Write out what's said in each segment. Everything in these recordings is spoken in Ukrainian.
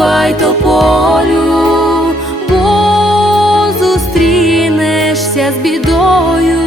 не рубай тополю, бо зустрінешся з бідою.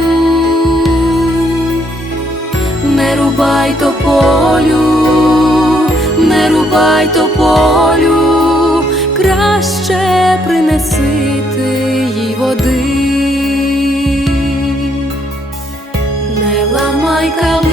Не рубай тополю, не рубай тополю, краще принеси ти їй води. Не ламай калину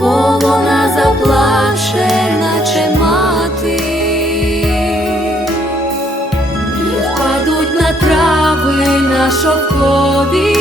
бо вона заплаче, наче мати, і впадуть на трави на шовкові,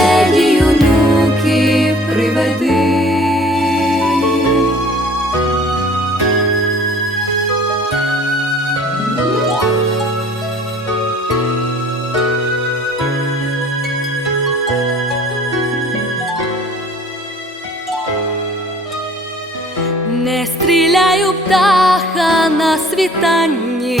стріляю птаха на світанні.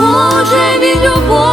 Може, він любов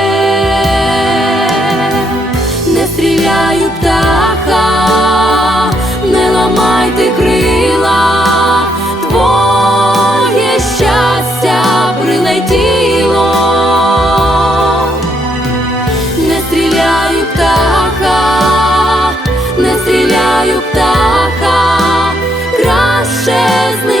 precious